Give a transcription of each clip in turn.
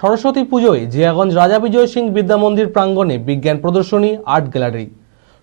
সরস্বতী পুজোয় জিয়াগঞ্জ রাজা বিজয় সিং বিদ্যা মন্দির প্রাঙ্গণে বিজ্ঞান প্রদর্শনী, আর্ট গ্যালারি।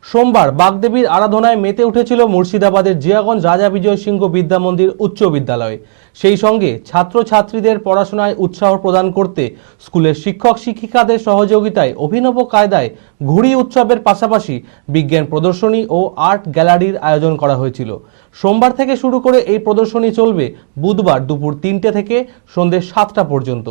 সোমবার বাগদেবীর আরাধনায় মেতে উঠেছিল মুর্শিদাবাদের জিয়াগঞ্জ রাজা বিজয় সিংহ বিদ্যা মন্দির উচ্চ বিদ্যালয়। সেই সঙ্গে ছাত্রছাত্রীদের পড়াশোনায় উৎসাহ প্রদান করতে স্কুলের শিক্ষক শিক্ষিকাদের সহযোগিতায় অভিনব কায়দায় ঘুড়ি উৎসবের পাশাপাশি বিজ্ঞান প্রদর্শনী ও আর্ট গ্যালারির আয়োজন করা হয়েছিল। সোমবার থেকে শুরু করে এই প্রদর্শনী চলবে বুধবার দুপুর তিনটে থেকে সন্ধ্যে সাতটা পর্যন্ত।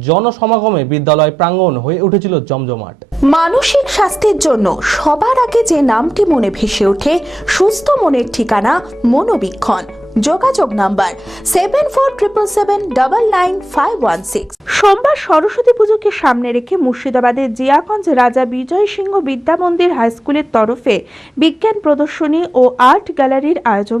জনসমাগমে বিদ্যালয় প্রাঙ্গণ হয়ে উঠেছিল জমজমাট। মানসিক স্বাস্থ্যের জন্য সবার আগে যে নামটি মনে ভেসে ওঠে, সুস্থ মনের ঠিকানা মনোবীক্ষণ। যোগাযোগ number seven four triple seven double nine five one six সোমবার সরস্বতী পুজোকে সামনে রেখে মুর্শিদাবাদের জিয়াগঞ্জ রাজা বিজয় সিংহ বিদ্যা মন্দির হাই স্কুলের তরফে বিজ্ঞান প্রদর্শনী ও আর্ট গ্যালারির আয়োজন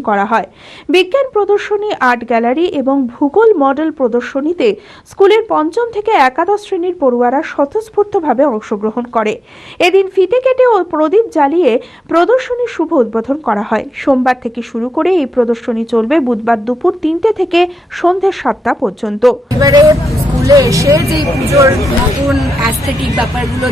করা হয়। বিজ্ঞান প্রদর্শনী, আর্ট গ্যালারি এবং ভূগোল মডেল প্রদর্শনীতে স্কুলের পঞ্চম থেকে একাদশ শ্রেণির পড়ুয়ারা স্বতঃস্ফূর্তভাবে অংশগ্রহণ করে। এদিন ফিতে কেটে ও প্রদীপ জ্বালিয়ে প্রদর্শনী শুভ উদ্বোধন করা হয়। সোমবার থেকে শুরু করে এই প্রদর্শনী চলবে বুধবার দুপুর তিনটে থেকে সন্ধ্যে সাতটা পর্যন্ত। এবারে স্কুলে এসে যে পুজোর নতুন অ্যাস্থেটিক ব্যাপারগুলো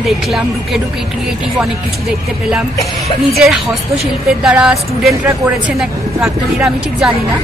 দেখলাম, ঢুকে ঢুকে ক্রিয়েটিভ অনেক কিছু দেখতে পেলাম। নিজের হস্তশিল্পের দ্বারা স্টুডেন্টরা করেছেন এক প্রাক্তনীরা আমি ঠিক জানি না,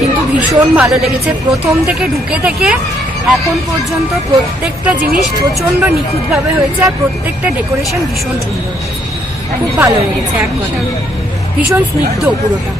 কিন্তু ভীষণ ভালো লেগেছে। প্রথম থেকে ঢুকে থেকে এখন পর্যন্ত প্রত্যেকটা জিনিস প্রচণ্ড নিখুঁতভাবে হয়েছে আর প্রত্যেকটা ডেকোরেশন ভীষণ সুন্দর। খুব ভালো লেগেছে এক কথা ভীষণ স্নিগ্ধ পুরোটা।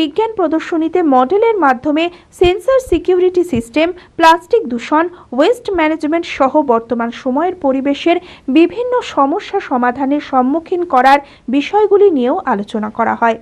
বিজ্ঞান প্রদর্শনীতে মডেলের মাধ্যমে সেন্সর সিকিউরিটি সিস্টেম, প্লাস্টিক দূষণ, ওয়েস্ট ম্যানেজমেন্ট সহ বর্তমান সময়ের পরিবেশের বিভিন্ন সমস্যা সমাধানের সম্মুখীন করার বিষয়গুলি নিয়েও আলোচনা করা হয়।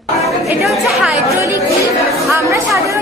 এটা হচ্ছে হাইড্রোলিক আমরা সাধারণত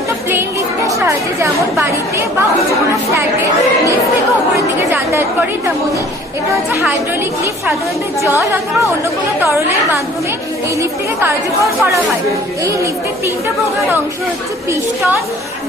সাহায্যে যেমন বাড়িতে বা উঁচু কোনো ফ্ল্যাটে নিচ থেকে উপরের দিকে যাতায়াত করে তেমনই এটা হচ্ছে হাইড্রোলিক লিফট সাধারণত জল অথবা অন্য কোনো তরলের মাধ্যমে এই লিফটটিকে কার্যকর করা হয়। এই লিফটের তিনটা প্রধান অংশ হচ্ছে পিস্টন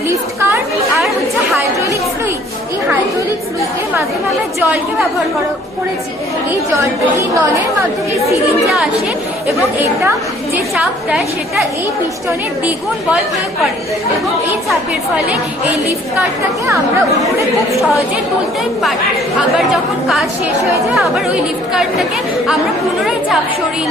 লিফট কার আর হচ্ছে হাইড্রোলিক ফ্লুইড এই হাইড্রোলিক ফ্লুইডের মাধ্যমে আমরা জলকে ব্যবহার করা- করেছি। এই জলটা এই নলের মাধ্যমে সিরিঞ্জে আসে এবং এটা যে চাপ দেয় সেটা এই পিস্টনের দ্বিগুণ বল প্রয়োগ করে এবং এই চাপের ফলে এই লিফট কার্ডটাকে আমরা উপরে খুব সহজে তুলতেই পারি। আবার যখন কাজ শেষ হয়ে যায়, আবার ওই লিফট কার্ডটাকে আমরা পুনরায় চাপ সরিয়ে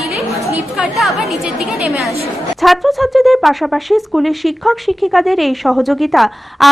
নিলে লিফট কার্ডটা আবার নিচের দিকে নেমে আসে। ছাত্রছাত্রীদের পাশাপাশি স্কুলের শিক্ষক, শিক্ষিকাদের এই সহযোগিতা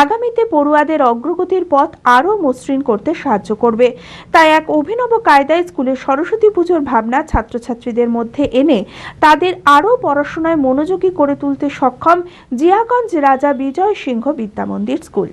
আগামীতে পড়ুয়াদের অগ্রগতির পথ আরও মসৃণ করতে সাহায্য করবে। তাই এক অভিনব কায়দায় স্কুলের সরস্বতী পুজোর ভাবনা ছাত্রছাত্রীদের মধ্যে এনে তাদের আরও পড়াশোনায় মনোযোগী করে তুলতে সক্ষম জিয়াগঞ্জ রাজা বিজয় সিংহ বিদ্যামন্দির স্কুল।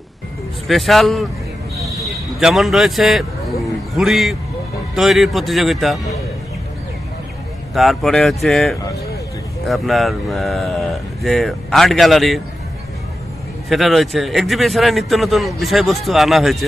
স্পেশাল যেমন রয়েছে, ঘুড়ি তৈরির প্রতিযোগিতা, তারপরে হচ্ছে আপনার যে আর্ট গ্যালারি, সেটা রয়েছে। এক্সিবিশনে নিত্য নতুন বিষয়বস্তু আনা হয়েছে।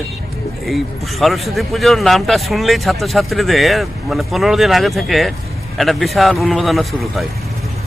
এই সরস্বতী পুজোর নামটা শুনলেই ছাত্রছাত্রীদের মানে পনেরো দিন আগে থেকে একটা বিশাল উন্মোদনা শুরু হয়।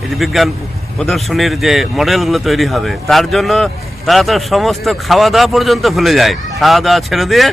এই যে বিজ্ঞান প্রদর্শনীর যে মডেলগুলো তৈরি হবে, তার জন্য তারা তো সমস্ত খাওয়া দাওয়া পর্যন্ত ভুলে যায়। খাওয়া দাওয়া ছেড়ে দিয়ে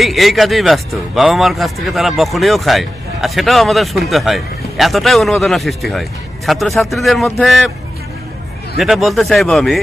এই এই কাজেই ব্যস্ত। বাবা মার কাছ থেকে তারা বকনেও খায়, আর সেটাও আমাদের শুনতে হয়। এতটাই উন্মোদনা সৃষ্টি হয়। ছাত্রছাত্রীদের মধ্যে যেটা বলতে চাইব আমি,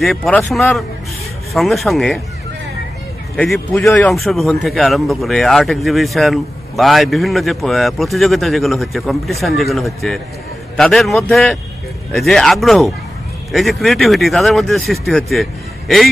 যে পড়াশোনার সঙ্গে সঙ্গে এই যে পুজোয় অংশগ্রহণ থেকে আরম্ভ করে আর্ট এক্সিবিশন বা বিভিন্ন যে প্রতিযোগিতা যেগুলো হচ্ছে কম্পিটিশান যেগুলো হচ্ছে, তাদের মধ্যে যে আগ্রহ, এই যে ক্রিয়েটিভিটি তাদের মধ্যে যে সৃষ্টি হচ্ছে, এই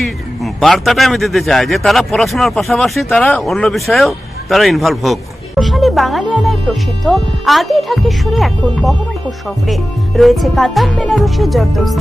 বার্তাটা আমি দিতে চাই যে তারা পড়াশোনার পাশাপাশি তারা অন্য বিষয়েও তারা ইনভলভ হোক। সালে বাঙালিয়ানায় প্রসিদ্ধ আদি ঢাকেশ্বরী এখন বহরমপুর শহরে। রয়েছে কাতার, বেনারসি জর্দোস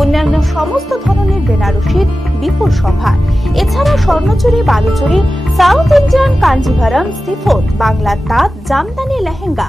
অন্যান্য সমস্ত ধরনের বেনারসির বিপুল সম্ভার এছাড়া Swarnachari, Baluchari, South Indian Kanjeevaram chiffon বাংলার তাঁত, জামদানি, লেহেঙ্গা